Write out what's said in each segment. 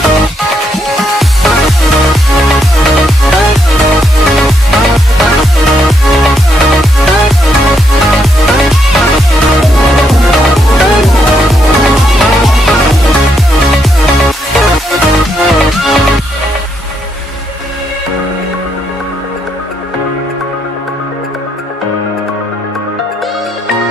oh you.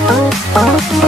Oh,